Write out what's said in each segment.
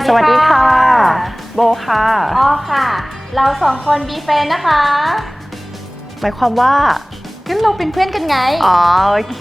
วัสดีสวัสดีค่ะค่ะ โบค่ะอ๋อค่ะ เราสองคนบีเฟนนะคะ หมายความว่างั้นเราเป็นเพื่อนกันไง อ๋อโอเค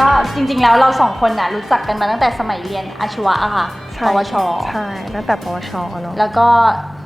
ก็จริงๆแล้วเราสองคนน่ะรู้จักกันมาตั้งแต่สมัยเรียนอาชีวะอะค่ะ ใช่ปวช ใช่ตั้งแต่ปวชเนาะ แล้วก็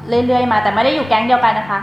เรื่อยๆมาแต่ไม่ได้อยู่แก๊งเดียวกันนะคะ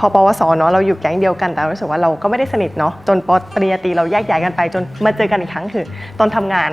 พอปวสเนาะเราอยู่แก๊งเดียวกันแต่รู้สึกว่าเราก็ไม่ได้สนิทเนาะจนปปริญญาตรีเราแยกย้ายกันไปจนมาเจอกันอีกครั้งคือ ตอนทำงาน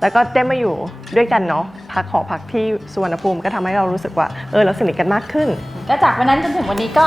แล้วก็ได้มาอยู่ด้วยกันเนาะพักหอพักที่สุวรรณภูมิก็ทำให้เรารู้สึกว่าเออเราสนิทกันมากขึ้น ก็จากวันนั้นจนถึงวันนี้ก็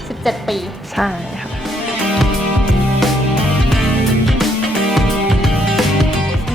17 ปี ใช่ค่ะ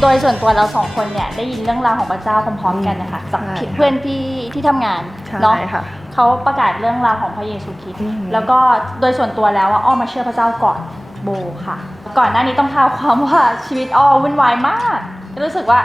โดยส่วนตัวเราสองคนเนี่ยได้ยินเรื่องราวของพระเจ้าพร้อมๆกันนะคะจากใช่ค่ะเพื่อนพี่ที่ทำงานใช่เนาะค่ะ เขาประกาศเรื่องราวของพระเยซูคริสต์อืม แล้วก็โดยส่วนตัวแล้วอะอ้อมาเชื่อพระเจ้าก่อนโบค่ะ ก่อนหน้านี้ต้องเท้าความว่าชีวิตอ้อวุ่นวายมากก็รู้สึกว่า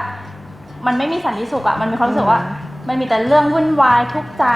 มันไม่มีสันติสุขอะมันมีความรู้สึกว่า มันมีแต่เรื่องวุ่นวายทุกข์ใจ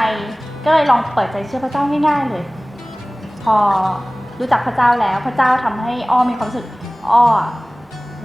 ก็เลยลองเปิดใจเชื่อพระเจ้าง่ายๆเลย พอรู้จักพระเจ้าแล้วพระเจ้าทำให้อ้อมีความรู้สึกอ้อ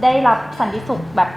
ได้รับสันติสุขแบบ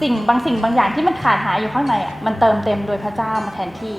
สิ่งบางสิ่งบางอย่างที่มันขาดหายอยู่ข้างในอะมันเติมเต็มโดยพระเจ้ามาแทนที่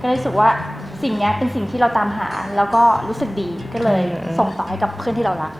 ก็เลยรู้สึกว่า สิ่งเนี้ยเป็นสิ่งที่เราตามหาแล้วก็รู้สึกดีก็เลยอืมส่งต่อให้กับเพื่อนที่เรารัก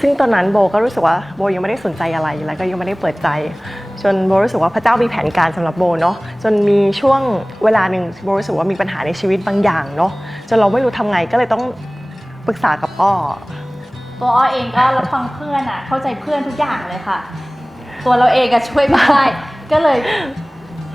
ซึ่งตอนนั้นโบก็รู้สึกว่าโบยังไม่ได้สนใจอะไรแล้วก็ยังไม่ได้เปิดใจ จนโบรู้สึกว่าพระเจ้ามีแผนการสำหรับโบเนาะจนมีช่วงเวลาหนึ่งโบรู้สึกว่ามีปัญหาในชีวิตบางอย่างเนาะจนเราไม่รู้ทำไงก็เลยต้องปรึกษากับอ้อตัวอ้อเองก็รับฟังเพื่อนอะเข้าใจเพื่อนทุกอย่างเลยค่ะ ตัวเราเองอะช่วยไม่ได้ก็เลย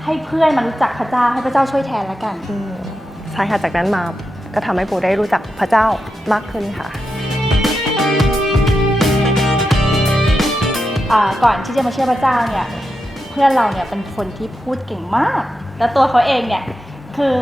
ให้เพื่อนมารู้จักพระเจ้าให้พระเจ้าช่วยแทนละกันอืม ใช่ค่ะจากนั้นมาก็ทำให้โบได้รู้จักพระเจ้ามากขึ้นค่ะ อ่าก่อนที่จะมาเชื่อพระเจ้าเนี่ยเพื่อนเราเนี่ยเป็นคนที่พูดเก่งมาก แล้วตัวเขาเองเนี่ยคือ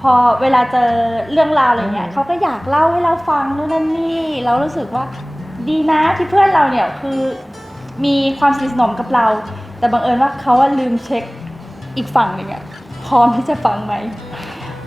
พอเวลาเจอเรื่องราวอะไรเงี้ยอืมเขาก็อยากเล่าให้เราฟังนู่นนั่นนี่เรารู้สึกว่าดีนะที่เพื่อนเราเนี่ยคือมีความสนิทสนมกับเรา แต่บังเอิญว่าเขาว่าลืมเช็คอีกฝั่งหนึ่งอะพร้อมที่จะฟังไหม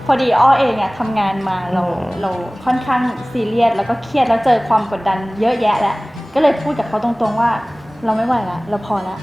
พอดีอ้อเองอะทำงานมาเราอืมเราค่อนข้างซีเรียสแล้วก็เครียดแล้วเจอความกดดันเยอะแยะแล้วก็เลยพูดกับเขาตรงๆว่า เราไม่ไหวละเราพอละ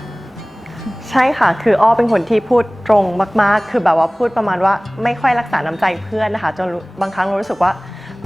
ใช่ค่ะ คืออ้อเป็นคนที่พูดตรงมาก ๆ คือแบบว่าพูดประมาณว่าไม่ค่อยรักษาน้ำใจเพื่อนนะคะจนรู้บางครั้งเรารู้สึกว่า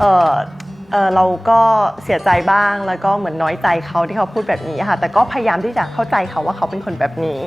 เออเออเราก็เสียใจบ้างแล้วก็เหมือนน้อยใจเขาที่เขาพูดแบบนี้ค่ะ แต่ก็พยายามที่จะเข้าใจเขาว่าเขาเป็นคนแบบนี้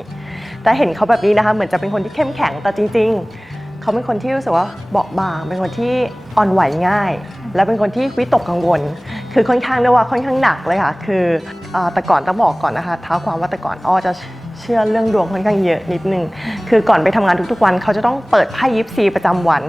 แต่เห็นเขาแบบนี้นะคะ เหมือนจะเป็นคนที่เข้มแข็งแต่จริง ๆ เขาเป็นคนที่รู้สึกว่าเบาบาง เป็นคนที่อ่อนไหวง่าย และเป็นคนที่วิตกกังวล คือค่อนข้างเรียกว่าค่อนข้างหนักเลยค่ะ คือเอ่อแต่ก่อนต้องบอกก่อนนะคะเท้าความว่าแต่ก่อนอ้อจะเชื่อเรื่องดวงค่อนข้างเยอะนิดนึง คือก่อนไปทำงานทุกๆวัน เขาจะต้องเปิดไพ่ยิปซีประจำวัน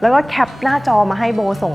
แล้วก็แคปหน้าจอมาให้โบส่ง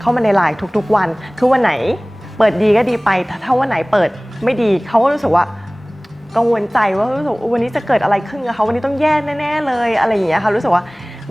เข้ามาในไลน์ทุกๆวัน คือวันไหนเปิดดีก็ดีไปแต่ถ้าวันไหนเปิดไม่ดีเขาก็รู้สึกว่า กังวลใจว่ารู้สึกว่าวันนี้จะเกิดอะไรขึ้นกับเขาวันนี้ต้องแย่แน่ๆเลยอะไรอย่างเงี้ยค่ะรู้สึกว่า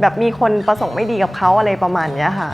แบบมีคนประสงค์ไม่ดีกับเขาอะไรประมาณเนี้ยค่ะ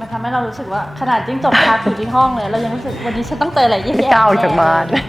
มันทำให้เรารู้สึกว่าขนาดจิ้งจกพักอยู่ที่ห้องเลย เรายังรู้สึกวันนี้ฉันต้องเจออะไรแย่ๆไม่กล้าออกจากบ้านแเลย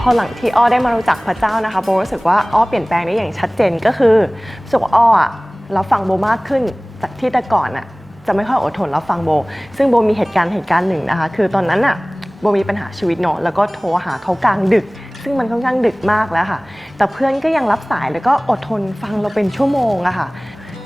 พอหลังที่อ้อได้มารู้จักพระเจ้านะคะโบรู้สึกว่าอ้อเปลี่ยนแปลงได้อย่างชัดเจนก็คือรู้สึกว่าอ้ออะรับฟังโบมากขึ้นจากที่แต่ก่อนอะ จะไม่ค่อยอดทนรับฟังโบ ซึ่งโบมีเหตุการณ์เหตุการณ์หนึ่งนะคะ คือตอนนั้นอะโบมีปัญหาชีวิตเนาะแล้วก็โทรหาเขากลางดึก ซึ่งมันค่อนข้างดึกมากแล้วค่ะ แต่เพื่อนก็ยังรับสายแล้วก็อดทนฟังเราเป็นชั่วโมงอะค่ะ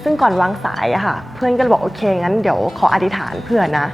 ซึ่งก่อนวางสายอะค่ะ เพื่อนก็บอกโอเคงั้นเดี๋ยวขออธิษฐานเพื่อนนะ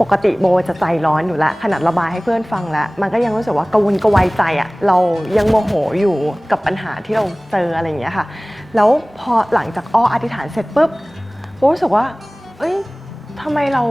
ปกติโบจะใจร้อนอยู่แล้วขนาดระบายให้เพื่อนฟังแล้ว มันก็ยังรู้สึกว่ากวนกระวายใจอะเรายังโมโหอยู่กับปัญหาที่เราเจออะไรอย่างเงี้ยค่ะ แล้วพอหลังจากอ้ออธิษฐานเสร็จปุ๊บโบรู้สึกว่า เอ้ยทำไมเรา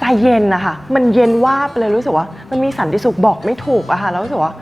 ใจเย็นนะคะมันเย็นว่าบเลยรู้สึกว่า มันมีสันติสุขบอกไม่ถูกอะค่ะแล้วรู้สึกว่า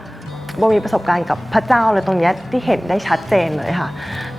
โบมีประสบการณ์กับพระเจ้าเลยตรงนี้ที่เห็นได้ชัดเจนเลยค่ะ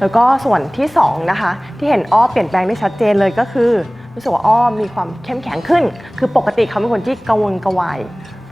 แล้วก็ส่วนที่สองนะคะที่เห็นอ้อเปลี่ยนแปลงได้ชัดเจนเลยก็คือ รู้สึกว่าอ้อมีความเข้มแข็งขึ้น คือปกติเขาเป็นคนที่กังวลกระวาย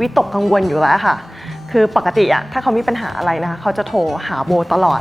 วิตกกังวลอยู่แล้วค่ะ คือปกติอะถ้าเขามีปัญหาอะไรนะคะเขาจะโทรหาโบตลอด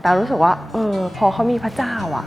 แต่รู้สึกว่าเออพอเขามีพระเจ้าอะ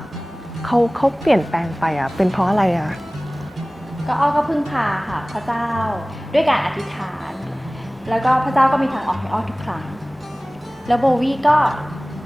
เขาเขาเปลี่ยนแปลงไปอะเป็นเพราะอะไรอะก็อ้อก็พึ่งพาค่ะพระเจ้าด้วยการอธิษฐาน แล้วก็พระเจ้าก็มีทางออกให้อ้อทุกครั้ง แล้วโบวี่ก็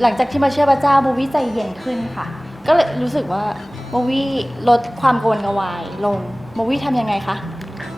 หลังจากที่มาเชื่อพระเจ้าโบวี่ใจเย็นขึ้นค่ะ ก็เลยรู้สึกว่าโบวี่ลดความกังวลกระวายลงโบวี่ทำยังไงคะ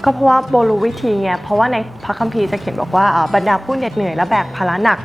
ก็เพราะว่าโบรู้วิธีไงเพราะว่าในพระคัมภีร์จะเขียนบอกว่าอ่าบรรดาผู้เหน็ดเหนื่อยและแบกภาระหนัก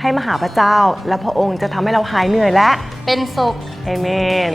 ให้มาหาพระเจ้า และพระองค์จะทำให้เราหายเหนื่อยและ เป็นสุข เอเมน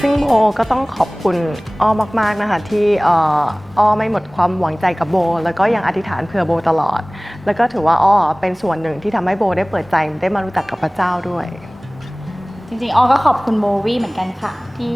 ซึ่งโบก็ต้องขอบคุณอ้อมาก ๆ นะคะ ที่อ่ออ้อไม่หมดความหวังใจกับโบ แล้วก็ยังอธิษฐานเผื่อโบตลอด แล้วก็ถือว่าอ้อเป็นส่วนหนึ่งที่ทำให้โบได้เปิดใจได้มารู้จักกับพระเจ้าด้วย จริงๆอ้อก็ขอบคุณโบวี่เหมือนกันค่ะ ที่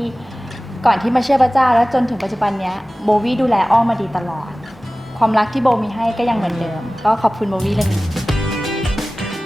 ก่อนที่มาเชื่อพระเจ้าแล้วจนถึงปัจจุบันเนี้ยโบวี่ดูแลอ้อมาดีตลอด ความรักที่โบมีให้ก็ยังเหมือนเดิม ก็ขอบคุณโบวี่เรื่องนี้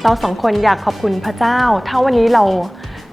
เราสองคนอยากขอบคุณพระเจ้า ถ้าวันนี้เรา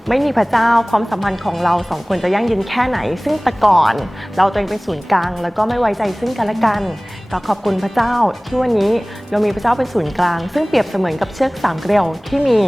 ไม่มีพระเจ้าความสัมพันธ์ของเราสองคนจะยั่งยืนแค่ไหน ซึ่งแต่ก่อนเราตัวเองเป็นศูนย์กลาง แล้วก็ไม่ไว้ใจซึ่งกันและกันก็ขอบคุณพระเจ้าที่วันนี้เรามีพระเจ้าเป็นศูนย์กลาง ซึ่งเปรียบเสมือนกับเชือกสามเกลียวที่มี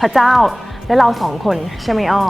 พระเจ้าและเราสองคนใช่ไหมอ้อ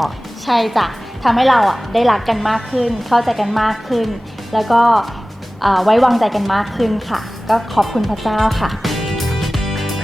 ใช่จ้ะทำให้เราอะได้รักกันมากขึ้น เข้าใจกันมากขึ้น แล้วก็ไว้วางใจกันมากขึ้นค่ะ ก็ขอบคุณพระเจ้าค่ะ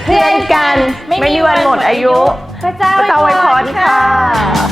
เพื่อนกันไม่มีวันหมดอายุ พระเจ้าพระเจ้าไว้พรค่ะค่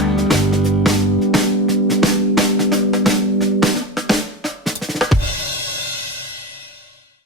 ะ